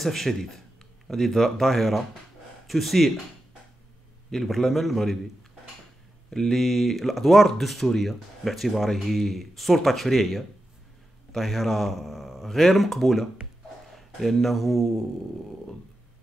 للأسف الشديد. هذه ظاهرة تسيء للبرلمان المغربي اللي الأدوار الدستورية باعتباره سلطة تشريعيه ظاهرة غير مقبولة لأنه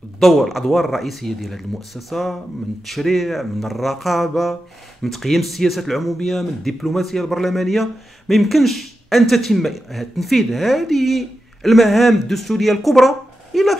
الدور الأدوار الرئيسية ديال هذه المؤسسة من التشريع من الرقابة من تقييم السياسات العمومية من الدبلوماسية البرلمانية. ما يمكنش أن تتم تنفيذ هذه المهام الدستورية الكبرى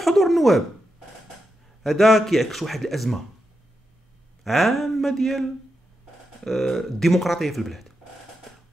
الا بحضور النواب هذا كيعكس واحد الأزمة عامة ديال آه، الديمقراطية في البلاد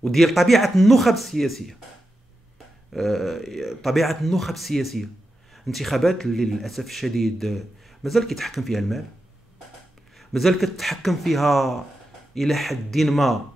وديال طبيعة النخب السياسية. آه، طبيعة النخب السياسية. انتخابات اللي للأسف الشديد مازال كيتحكم فيها المال. مازال كتحكم فيها إلى حد ما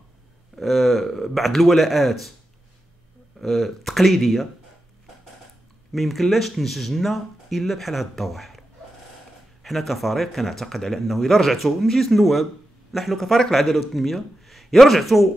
آه، بعض الولاءات التقليدية. ما يمكنلاش تنتج لنا إلا بحال هاد الظواهر. حنا كفريق كنعتقد على أنه اذا رجعتوا لمجلس النواب نحن كفريق العدالة والتنمية اذا رجعتوا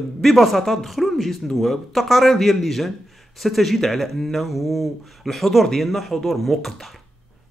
ببساطة دخلوا لمجلس النواب التقارير ديال اللجان ستجد على أنه الحضور ديالنا حضور مقدر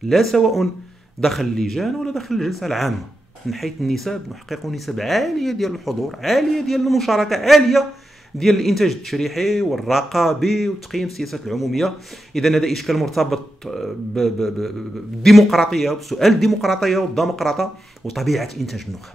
لا سواء داخل اللجان ولا داخل الجلسة العامة من حيث النسب نحقق نسب عالية ديال الحضور عالية ديال المشاركة عالية ديال الإنتاج التشريحي والرقابي وتقييم السياسات العمومية. اذا هذا إشكال مرتبط بالديمقراطية بسؤال الديمقراطية والديمقراطة وطبيعة إنتاج النخب.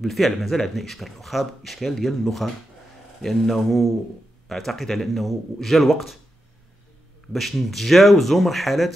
بالفعل مازال عندنا إشكال النخب إشكال ديال النخب لأنه أعتقد على أنه جاء الوقت باش نتجاوزوا مرحلة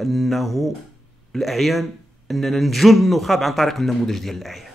أنه الأعيان أننا ننجو النخب عن طريق النموذج ديال الأعيان.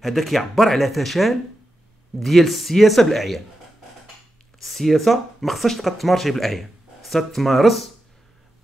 هذا كيعبر على فشل ديال السياسة بالأعيان. السياسة ما خصهاش تبقى تمارشي بالأعيان. خصها تمارس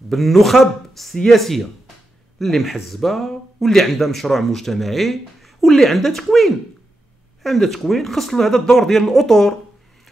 بالنخب السياسية. اللي محزبة واللي عندها مشروع مجتمعي واللي عندها تكوين. عندها تكوين خص هذا الدور ديال الأطور.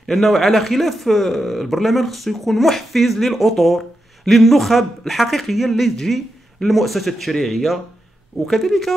لأنه على خلاف آه، البرلمان خصو يكون محفز للأطور للنخب الحقيقية اللي تجي للمؤسسات التشريعية. وكذلك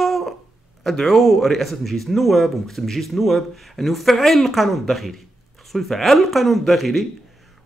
أدعو رئاسة مجلس النواب ومكتب مجلس النواب أن يفعل القانون الداخلي. خصو يفعل القانون الداخلي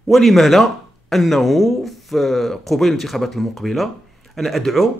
ولما لا؟ أنه في قبيل الانتخابات المقبلة أنا أدعو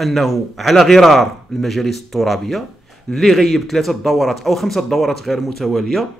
أنه على غرار المجالس الترابية اللي غيب ثلاثة دورات أو خمسة دورات غير متوالية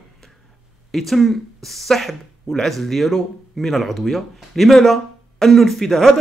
يتم السحب والعزل ديالو من العضوية. لما لا أن ننفذ هذا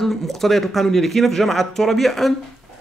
المقتضيات القانونية اللي كاينة في الجماعات الترابية أن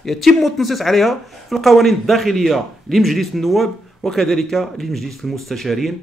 يتم التنصيص عليها في القوانين الداخلية لمجلس النواب وكذلك لمجلس المستشارين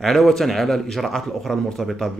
علاوة على الإجراءات الأخرى المرتبطة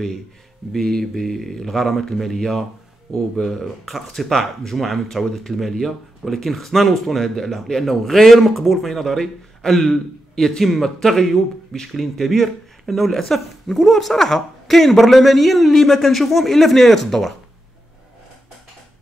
بالغرامات المالية وباقتطاع مجموعة من التعويضات المالية ولكن خصنا نوصلوا لها لأنه غير مقبول في نظري أن يتم التغيب بشكل كبير لأنه للأسف نقولوها بصراحة كاين برلمانيين اللي ما كنشوفوهم إلا في نهاية الدورة.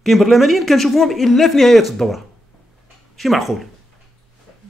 كاين برلمانيين كنشوفوهم إلا في نهاية الدورة. ماشي معقول.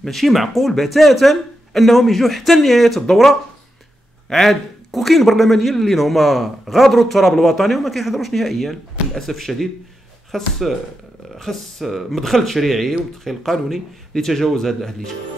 ماشي معقول بتاتا أنهم يجوا حتى نهايه الدورة. عاد كاين برلمانيين اللي هما غادروا التراب الوطني وما كيحضروش نهائيا للأسف الشديد. خاص خاص مدخل تشريعي ومدخل قانوني لتجاوز هذا الاشكال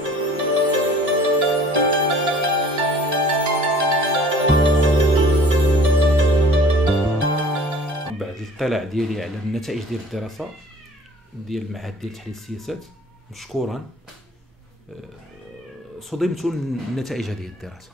الاطلاع ديالي على النتائج ديال الدراسة ديال المعهد ديال تحليل السياسات مشكورا. آه، صدمت النتائج هذه الدراسة.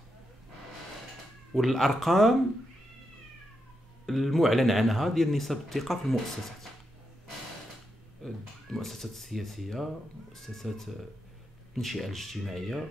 والأرقام المعلن عنها ديال نسب الثقة في المؤسسات. المؤسسات السياسية مؤسسات التنشئة الاجتماعية.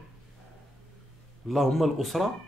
اللهم الأسرة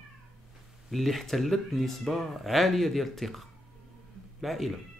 اللي احتلت نسبة عالية ديال الثقة. العائلة.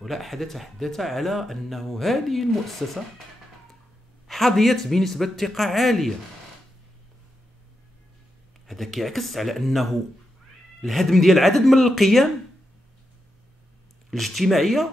ولا أحد تحدث على أنه هذه المؤسسة حظيت بنسبة ثقة عالية. هذا كيعكس على أنه الهدم ديال عدد من القيم الاجتماعية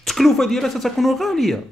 التكلفة ديالها ستكون غالية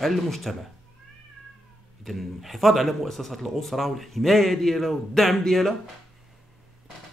على المجتمع. إذا الحفاظ على مؤسسات الأسرة والحماية ديالها والدعم ديالها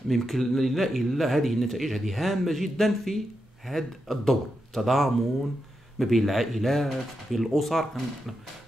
يمكن لنا إلا هذه النتائج هذه هامة جدا في هذا الدور. تضامن ما بين العائلات ما بين الأسر.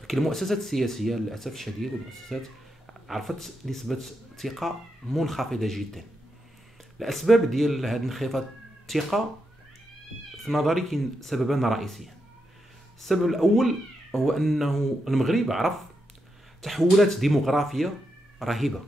لكن المؤسسات السياسيه للأسف الشديد المؤسسات عرفت نسبة ثقه منخفضة جدا. الأسباب ديال هذا الانخفاض الثقة في نظري كاين سببان رئيسيان السبب الأول هو أنه المغرب عرف تحولات ديموغرافية رهيبة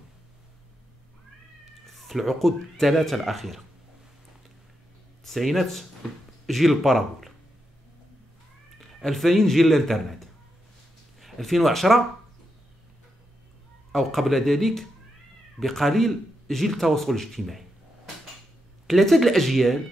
في العقود الثلاثة الأخيرة. التسعينات جيل البارابول. 2000 جيل الانترنت. 2010 أو قبل ذلك بقليل جيل التواصل الاجتماعي. ثلاثة الأجيال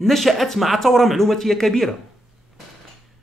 نشأت مع ثورة معلوماتية كبيرة.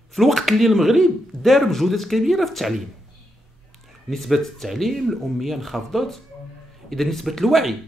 في الوقت اللي المغرب دار مجهودات كبيرة في التعليم. نسبة التعليم الأمية انخفضت. إذا نسبة الوعي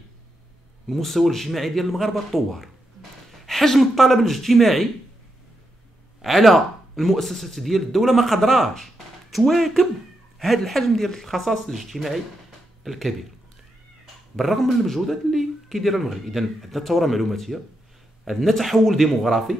المستوى الاجتماعي ديال المغاربة تطور حجم الطلب الاجتماعي على المؤسسات ديال الدولة ما قدراش تواكب هذا الحجم ديال الخصاص الاجتماعي الكبير. بالرغم من المجهودات اللي كيديرها المغرب. اذا عندنا ثورة معلوماتية عندنا تحول ديموغرافي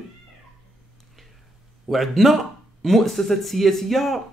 وعندنا مؤسسات سياسية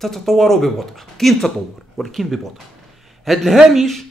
تتطور ببطء. كاين تطور ولكن ببطء. هذا الهامش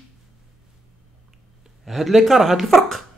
هذا ليكار هذا الفرق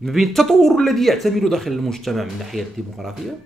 ما بين التطور الذي يعتمد داخل المجتمع من الناحيه الديموغرافيه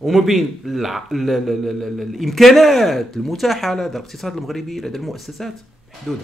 وما بين. ال... ال... ال... الإمكانات المتاحة لدى الاقتصاد المغربي لدى المؤسسات محدودة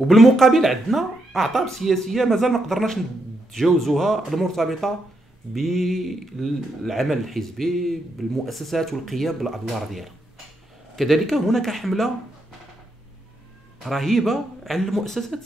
وبالمقابل عندنا أعطاب سياسية مازال ما قدرناش نتجاوزوها المرتبطة بالعمل الحزبي بالمؤسسات والقيام بالأدوار ديالها كذلك هناك حملة رهيبة على المؤسسات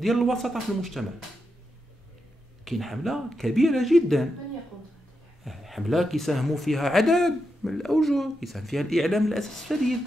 ديال الوسطاء في المجتمع. كاين حملة كبيرة جدا. حملة كيساهموا فيها عدد من الأوجه كيساهم فيها الإعلام للاسف الشديد.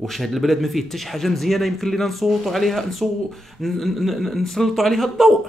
واش هذا البلد ما فيه حتى شي حاجة مزيانة يمكن لنا نصوتوا عليها نصو نسلطوا عليها الضوء.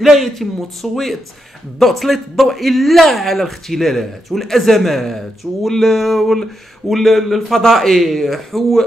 لا يتم تصويت الضوء تسليط الضوء إلا على الاختلالات والأزمات وال... وال... والفضائح و...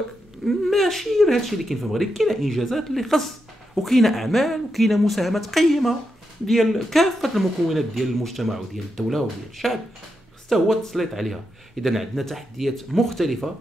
ماشي غير هادشي اللي كاين في المغرب. كاينة إنجازات اللي خص وكاينه أعمال وكاينه مساهمات قيمة ديال كافة المكونات ديال المجتمع وديال الدولة وديال الشعب. حتى هو التسليط عليها. إذا عندنا تحديات مختلفة.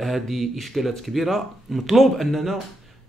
هذه إشكالات كبيرة. مطلوب أننا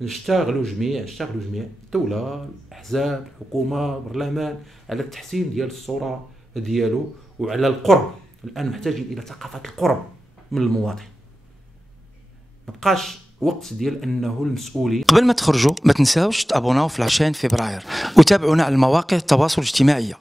نشتغلوا جميع نشتغلوا جميع الدولة الأحزاب الحكومة البرلمان على التحسين ديال الصورة ديالو وعلى القرب. الآن محتاجين إلى ثقافة القرب من المواطن. ما بقاش وقت ديال أنه المسؤولين قبل ما تخرجوا ما تنساوش تابوناو في العشرين فبراير وتابعونا على المواقع التواصل الاجتماعي.